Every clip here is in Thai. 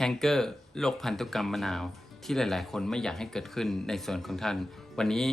แคนเกอร์โรคพันธุกรรมมะนาว ที่หลาย ๆ คนไม่อยากให้เกิดขึ้นในส่วนของท่าน วันนี้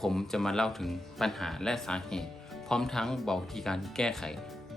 ผมจะมาเล่าถึงปัญหาและสาเหตุ พร้อมทั้งบอกวิธีการแก้ไข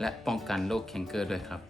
และป้องกันโรคแคนเกอร์ด้วยครับ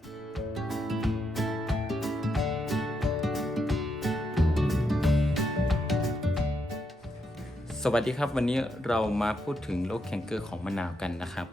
สวัสดีครับวันนี้เรามาพูดถึงโรคแคนเกอร์ของมะนาวกันนะครับ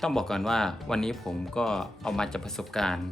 ต้องบอกก่อนว่าวันนี้ผมก็เอามาจากประสบการณ์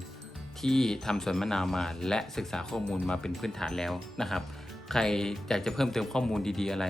ที่ทำสวนมะนาวมาและศึกษาข้อมูลมาเป็นพื้นฐานแล้วนะครับ ใครอยากจะเพิ่มเติมข้อมูลดีๆอะไร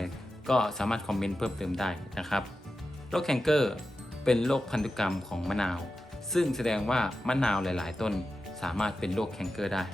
ก็สามารถคอมเมนต์เพิ่มเติมได้นะครับโรคแคนเกอร์เป็นโรคพันธุกรรมของมะนาว ซึ่งแสดงว่ามะนาวหลาย ๆ ต้นสามารถเป็นโรคแคนเกอร์ได้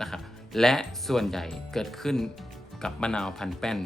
นะครับและส่วนใหญ่เกิดขึ้นกับมะนาวพันแป้น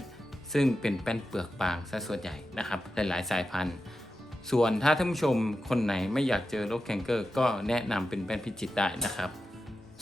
ซึ่งเป็นแป้นเปลือกบางซะส่วนใหญ่นะครับหลายๆสายพันธุ์ ส่วนถ้าท่านผู้ชมคนไหนไม่อยากเจอโรคแคนเกอร์ก็แนะนำเป็นแป้นพิจิตได้นะครับ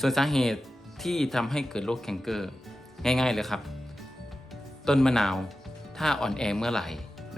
ส่วนสาเหตุที่ทำให้เกิดโรคแคนเกอร์ง่าย ๆเลยครับ ต้นมะนาวถ้าอ่อนแอเมื่อไหร่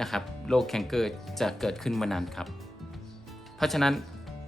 นะครับโรคแคนเกอร์จะเกิดขึ้นเมื่อนั้นครับ เพราะฉะนั้น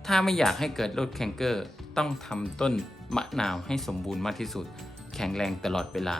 ถ้าไม่อยากให้เกิดโรคแคนเกอร์ต้องทำต้นมะนาวให้สมบูรณ์มากที่สุด แข็งแรงตลอดเวลา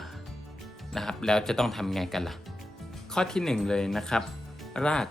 นะครับ แล้วจะต้องทำไงกันล่ะ ข้อที่หนึ่งเลยนะครับ ราก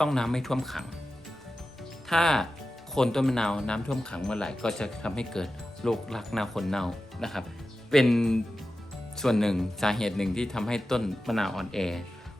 ต้องน้ำไม่ท่วมขัง ถ้าโคนต้นมะนาวน้ำท่วมขังเมื่อไหร่ก็จะทำให้เกิดโรครากน่าคนเน่านะครับ เป็นส่วนหนึ่งสาเหตุหนึ่งที่ทำให้ต้นมะนาวอ่อนแอ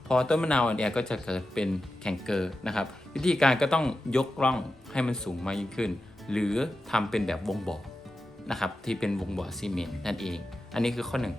พอต้นมะนาวอ่อนแอก็จะเกิดเป็นแข็งเกอร์นะครับ วิธีการก็ต้องยกร่องให้มันสูงมากยิ่งขึ้น หรือทำเป็นแบบวงบ่อนะครับที่เป็นวงบ่อซีเมนต์นั่นเอง อันนี้คือข้อหนึ่ง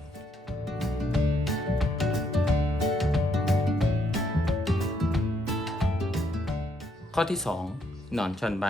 ข้อที่ 2 หนอนชอนใบ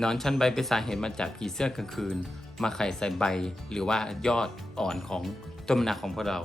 หนอนชอนใบเป็นสาเหตุมาจากผีเสื้อกลางคืน มาไข่ใส่ใบหรือว่ายอดอ่อนของต้นมะนาวของพวกเรา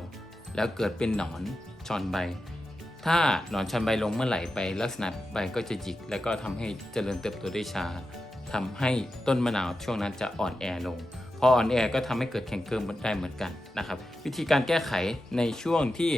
แล้วเกิดเป็นหนอนชอนใบ ถ้าหนอนชอนใบลงเมื่อไหร่ไปลักษณะใบก็จะหยิก แล้วก็ทำให้เจริญเติบโตได้ช้าทำให้ต้นมะนาวช่วงนั้นจะอ่อนแอลง พออ่อนแอก็ทำให้เกิดแข็งเกิมได้เหมือนกันนะครับ วิธีการแก้ไขในช่วงที่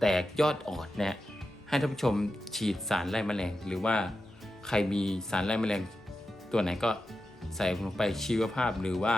แตกยอดอ่อนเนี่ย ให้ท่านผู้ชมฉีดสารไล่แมลง หรือว่าใครมีสารไล่แมลง ตัวไหนก็ใส่ลงไปชีวภาพหรือว่า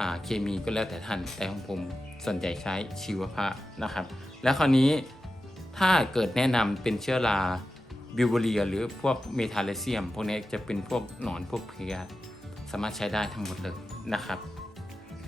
อ่าเคมีก็แล้วแต่ท่านแต่ของผมส่วนใหญ่ใช้ชีวภาพนะครับ แล้วคราวนี้ถ้าเกิดแนะนำเป็นเชื้อราบิวเรีย หรือพวกเมทาเลเซียม พวกนี้จะเป็นพวกหนอนพวกเพลียสามารถใช้ได้ทั้งหมดเลยนะครับ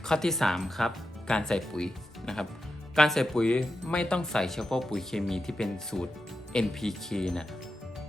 ข้อที่ 3 ครับ การใส่ปุ๋ยนะครับ การใส่ปุ๋ยไม่ต้องใส่เฉพาะปุ๋ยเคมีที่เป็นสูตร NPK นะ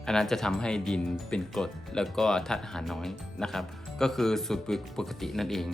อันนั้นจะทำให้ดินเป็นกรดแล้วก็ธาตุอาหารน้อยนะครับ ก็คือสูตรปุ๋ยปกตินั่นเอง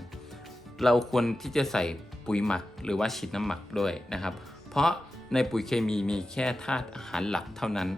เราควรที่จะใส่ปุ๋ยหมักหรือว่าฉีดน้ำหมักด้วยนะครับ เพราะในปุ๋ยเคมีมีแค่ธาตุอาหารหลักเท่านั้น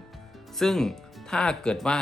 ซึ่งถ้าเกิดว่า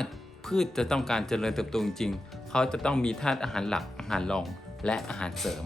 พืชจะต้องการเจริญเติบโตจริง เขาจะต้องมีธาตุอาหารหลักอาหารรอง และอาหารเสริม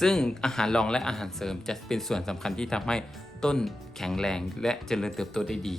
ซึ่งอาหารรองและอาหารเสริมจะเป็นส่วนสำคัญที่ทำให้ต้นแข็งแรงและเจริญเติบโตได้ดี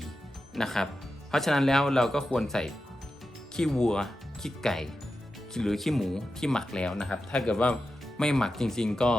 นะครับ เพราะฉะนั้นแล้วเราก็ควรใส่ขี้วัวขี้ไก่ หรือขี้หมูที่หมักแล้วนะครับ ถ้าเกิดว่าไม่หมักจริง ๆ ก็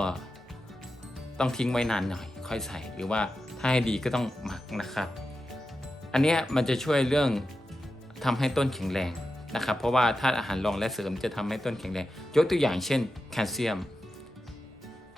ต้องทิ้งไว้นานหน่อย ค่อยใส่หรือว่าถ้าให้ดีก็ต้องหมักนะครับ อันนี้มันจะช่วยเรื่องทำให้ต้นแข็งแรงนะครับ เพราะว่าธาตุอาหารรองและเสริมจะทำให้ต้นแข็งแรง ยกตัวอย่างเช่น แคลเซียม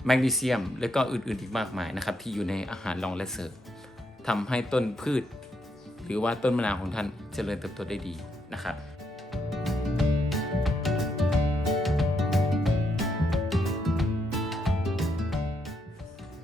แมกนีเซียม และก็อื่นๆอีกมากมายนะครับ ที่อยู่ในอาหารรองและเสริมทำให้ต้นพืช หรือว่าต้นมะนาวของท่านเจริญเติบโตได้ดีนะครับ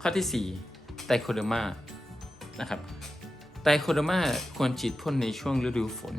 ข้อที่4ไตโคเดอร์มานะครับไตโคเดอร์มาควรฉีดพ่นในช่วงฤดูฝน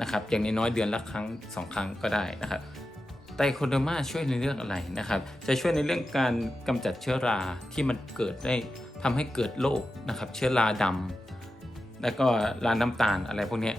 นะครับอย่างน้อยๆเดือนละครั้ง 2 ครั้งก็ได้นะครับ ไตโคเดอร์มาช่วยในเรื่องอะไรนะครับ จะช่วยในเรื่องการกำจัดเชื้อราที่มันเกิดได้ทำให้เกิดโรคนะครับ เชื้อราดำแล้วก็ราน้ำตาลอะไรพวกนี้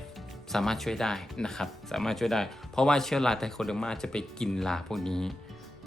สามารถช่วยได้นะครับ สามารถช่วยได้ เพราะว่าเชื้อราไตโคเดอร์มาจะไปกินราพวกนี้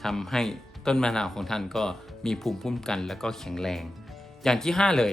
ทำให้ต้นมะนาวของท่านก็มีภูมิคุ้มกัน แล้วก็แข็งแรง อย่างที่ 5 เลย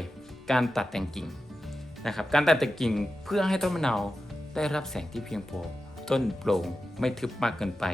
การตัดแต่งกิ่งนะครับ การตัดแต่งกิ่งเพื่อให้ต้นมะนาวได้รับแสงที่เพียงพอ ต้นโปร่งไม่ทึบมากเกินไป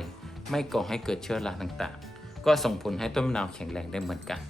ไม่ก่อให้เกิดเชื้อราต่างๆ ก็ส่งผลให้ต้นมะนาวแข็งแรงได้เหมือนกัน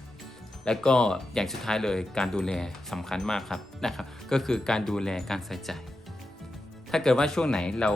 และก็อย่างสุดท้ายเลยการดูแลสำคัญมากครับนะครับก็คือการดูแลการใส่ใจ ถ้าเกิดว่าช่วงไหนเรา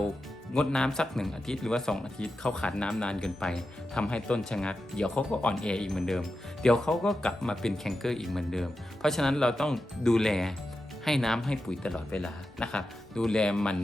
งดน้ำสักหนึ่งอาทิตย์หรือว่า 2 อาทิตย์เขาขาดน้ำนานเกินไปทำให้ต้นชะงัก เดี๋ยวเขาก็อ่อนแออีกเหมือนเดิม เดี๋ยวเขาก็กลับมาเป็นแคนเกอร์อีกเหมือนเดิม เพราะฉะนั้นเราต้องดูแลให้น้ำให้ปุ๋ยตลอดเวลานะครับดูแลมัน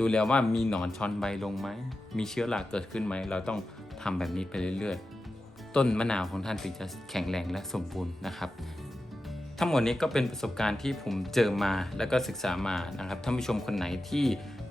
ดูแลว่ามีหนอนชอนใบลงไหม มีเชื้อราเกิดขึ้นไหม เราต้องทำแบบนี้ไปเรื่อยๆ ต้นมะนาวของท่านถึงจะแข็งแรงและสมบูรณ์นะครับ ทั้งหมดนี้ก็เป็นประสบการณ์ที่ผมเจอมาแล้วก็ศึกษามานะครับ ท่านผู้ชมคนไหนที่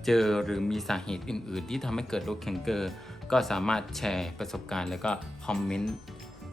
เจอหรือมีสาเหตุอื่น ๆ ที่ทำให้เกิดโรคแคนเกอร์ก็สามารถแชร์ประสบการณ์ แล้วก็คอมเมนต์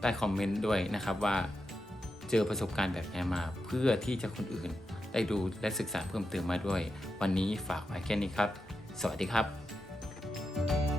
ใต้คอมเมนต์ด้วยนะครับว่าเจอประสบการณ์แบบไหนมาเพื่อที่จะคนอื่น ได้ดูและศึกษาเพิ่มเติมมาด้วย วันนี้ฝากไว้แค่นี้ครับ สวัสดีครับ